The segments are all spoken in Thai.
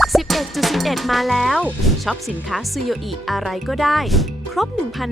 11.11 มาแล้วช็อปสินค้าซูโยอิอะไรก็ได้ ครบ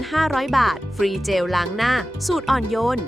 1,500 บาท ฟรีเจลล้างหน้า สูตรอ่อนโยน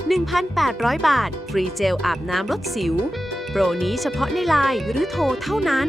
1,800 บาท ฟรีเจลอาบน้ำลดสิว โปรนี้เฉพาะในไลน์หรือโทรเท่านั้น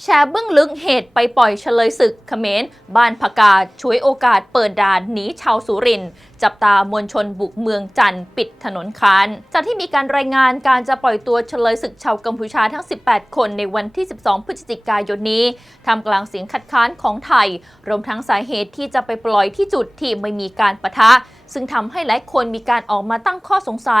แชร์เบื้องลึกเหตุไปปล่อยเฉลยศึกเขมรบ้านพกาช่วยโอกาสเปิดด่านหนีชาวสุรินทร์ จับตามวลชนบุกเมืองจันทร์ปิดถนนคาน จากที่มีการรายงานการจะปล่อยตัวเฉลยศึกชาวกัมพูชาทั้ง 18 คนในวันที่ 12 พฤศจิกายนนี้ทำกลางเสียงคัดค้านของไทย รวมทั้งสาเหตุที่จะไปปล่อยที่จุดที่ไม่มีการปะทะ ซึ่งทำให้หลายคนมีการออกมาตั้งข้อสงสั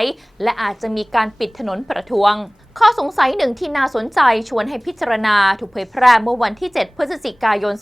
ย และอาจจะมีการปิดถนนประท้วงข้อสงสัยหนึ่งที่น่าสนใจชวนให้พิจารณาถูกเผยแพร่เมื่อวันที่ 7 พฤศจิกายน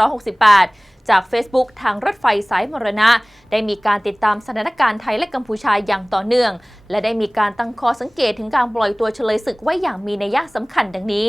2568 จาก Facebook ทางรถไฟสายมรณะ ได้มีการติดตามสถานการณ์ไทยและกัมพูชาอย่างต่อเนื่อง และได้มีการตั้งข้อสังเกตถึงการปล่อยตัวเฉลยศึกไว้อย่างมีนัยสำคัญดังนี้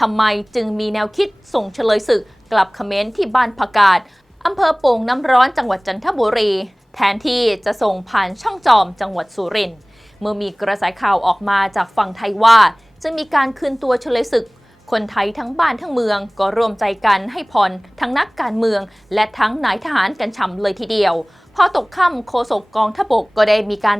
ทำไมจึงมีแนวคิดส่งเฉลยศึกกลับเขมรที่บ้านพากาศอำเภอโป่งน้ำร้อนจังหวัดจันทบุรี แทนที่จะส่งผ่านช่องจอมจังหวัดสุรินทร์เมื่อมีกระแสข่าวออกมาจากฝั่งไทยว่า จะมีการคืนตัวเฉลยศึก คนไทยทั้งบ้านทั้งเมืองก็รวมใจกันให้พรทั้งนักการเมือง และทั้งนายทหารกันฉ่ำเลยทีเดียวพอตกค่ำโฆษกกองทพบกก็ได้มีการ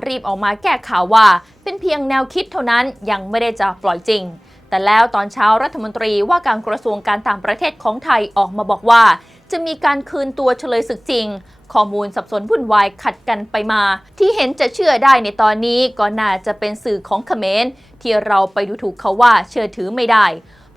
รีบออกมาแก้ข่าวว่า เป็นเพียงแนวคิดเท่านั้นยังไม่ได้จะปล่อยจริง แต่แล้วตอนเช้ารัฐมนตรีว่าการกระทรวงการต่างประเทศของไทยออกมาบอกว่า จะมีการคืนตัวเฉลยศึกจริง ข้อมูลสับสนวุ่นวายขัดกันไปมา ที่เห็นจะเชื่อได้ในตอนนี้ก็น่าจะเป็นสื่อของเขมรที่เราไปดูถูกเขาว่าเชื่อถือไม่ได้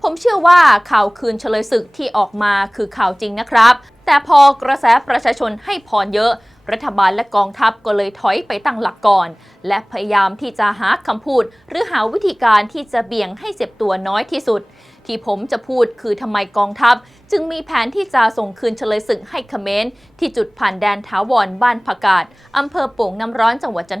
ผมเชื่อว่าข่าวคืนเฉลยศึกที่ออกมาคือข่าวจริงนะครับ แต่พอกระแสประชาชนให้พรเยอะ รัฐบาลและกองทัพก็เลยถอยไปตั้งหลักก่อน และพยายามที่จะหาคำพูด หรือหาวิธีการที่จะเบี่ยงให้เจ็บตัวน้อยที่สุด ที่ผมจะพูดคือทำไมกองทัพ จึงมีแผนที่จะส่งคืนเฉลยศึกให้เขมรที่จุดผ่านแดนถาวรบ้านผักกาดอำเภอโป่งน้ำร้อนจังหวัดจัน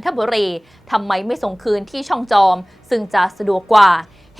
ทบุรีทำไมไม่ส่งคืนที่ช่องจอม ซึ่งจะสะดวกกว่า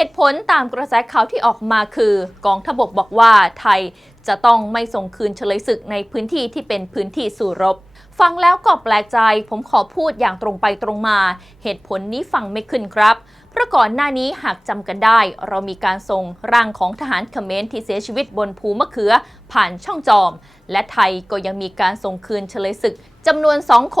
เหตุผลตามกระแสข่าวที่ออกมาคือกองทบกบอกว่าไทยจะต้องไม่ส่งคืนเฉลยศึกในพื้นที่ที่เป็นพื้นที่สู่รบ ฟังแล้วก็แปลกใจ ผมขอพูดอย่างตรงไปตรงมา เหตุผลนี้ฟังไม่ขึ้นครับ เพราะก่อนหน้านี้หากจำกันได้ เรามีการส่งร่างของทหารเขมรที่เสียชีวิตบนภูมะเขือ ผ่านช่องจอม และไทยก็ยังมีการส่งคืนเฉลยศึกจำนวน 2 ค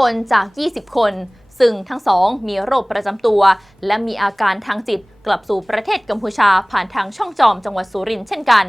นจาก 20 คน ซึ่งทั้งสองมีโรคประจำตัว และมีอาการทางจิตกลับสู่ประเทศกัมพูชาผ่านทางช่องจอมจังหวัดสุรินทร์เช่นกัน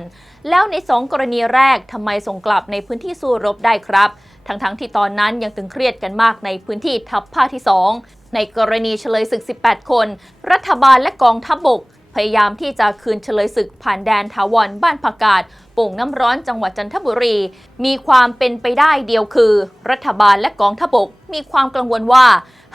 แล้วในสองกรณีแรกทำไมส่งกลับในพื้นที่สู้รบได้ครับ ทั้งๆทที่ตอนนั้นยังตึงเครียดกันมากในพื้นที่ทัพภาคที่ 2 ในกรณีเฉลยศึก 18 คน รัฐบาลและกองทัพบบกพยายามที่จะคืนเฉลยศึกผ่านแดนถาวรบ้านผักกาดป่งน้ำร้อนจังหวัดจันทบุรี มีความเป็นไปได้เดียวคือ รัฐบาลและกองทัพบบกมีความกังวลว่า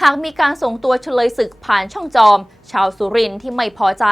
หากมีการส่งตัวเฉลยศึกผ่านช่องจอม ชาวสุรินที่ไม่พอใจ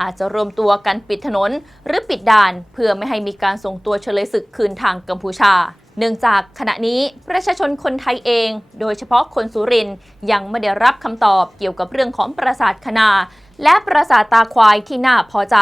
อาจจะรวมตัวกันปิดถนน หรือปิดด่าน เพื่อไม่ให้มีการส่งตัวเฉลยศึกคืนทางกัมพูชา เนื่องจากขณะนี้ประชาชนคนไทยเอง โดยเฉพาะคนสุรินยังไม่ได้รับคำตอบเกี่ยวกับเรื่องของปราสาทคณา และปราสาทตาควายที่น่าพอใจ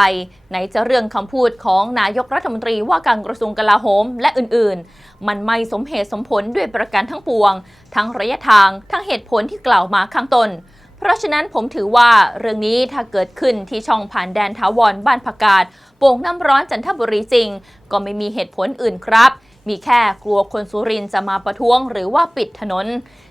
ไหนจะเรื่องคำพูดของนายกรัฐมนตรีว่าการกระทรวงกลาโหมและอื่นๆ มันไม่สมเหตุสมผลด้วยประการทั้งปวง ทั้งระยะทางทั้งเหตุผลที่กล่าวมาข้างต้น เพราะฉะนั้นผมถือว่าเรื่องนี้ถ้าเกิดขึ้นที่ช่องผ่านแดนถาวรบ้านผักกาดโป่งน้ำร้อนจันทบุรีจริง ก็ไม่มีเหตุผลอื่นครับ มีแค่กลัวคนสุรินจะมาประท้วงหรือว่าปิดถนน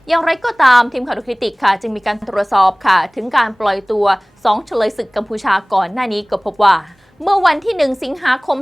อย่างไรก็ตามทีมข่าวดูคริติกค่ะ จึงมีการตรวจสอบค่ะ ถึงการปล่อยตัว 2 เฉลยศึกกัมพูชาก่อนหน้านี้ก็พบว่า เมื่อวันที่ 1 สิงหาคม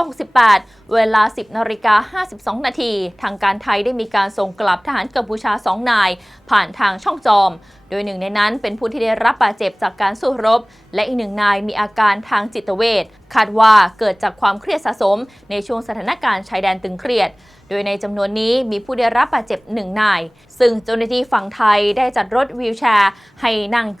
2568 เวลา 10นาฬิกา52 นาที ทางการไทยได้มีการส่งกลับทหารกัมพูชา 2 นาย ผ่านทางช่องจอม โดยหนึ่งในนั้นเป็นผู้ที่ได้รับบาดเจ็บจากการสู้รบ และอีกหนึ่งนายมีอาการทางจิตเวชคาดว่าเกิดจากความเครียดสะสม ในช่วงสถานการณ์ชายแดนตึงเครียด โดยในจำนวนนี้มีผู้ได้รับบาดเจ็บหนึ่งนาย ซึ่งเจ้าหน้าที่ฝั่งไทยได้จัดรถวีลแชร์ ให้นั่งเ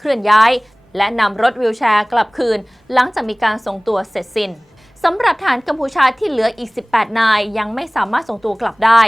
คลื่อนย้าย และนำรถวีลแชร์กลับคืน หลังจากมีการส่งตัวเสร็จสิ้นสำหรับฐานกัมพูชาที่เหลืออีก 18 นายยังไม่สามารถส่งตัวกลับได้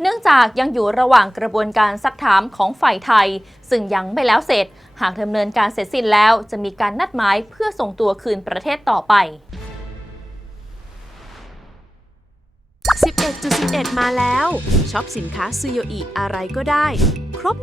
เนื่องจากยังอยู่ระหว่างกระบวนการซักถามของฝ่ายไทย ซึ่งยังไม่แล้วเสร็จ หากดำเนินการเสร็จสิ้นแล้ว จะมีการนัดหมายเพื่อส่งตัวคืนประเทศต่อไป 11.11 มาแล้วช็อปสินค้าซูโยอิอะไรก็ได้ ครบ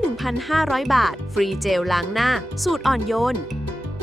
1,500 บาท ฟรีเจลล้างหน้า สูตรอ่อนโยน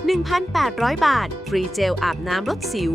1,800 บาท ฟรีเจลอาบน้ำลดสิว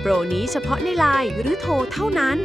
โปรนี้เฉพาะในไลน์หรือโทรเท่านั้น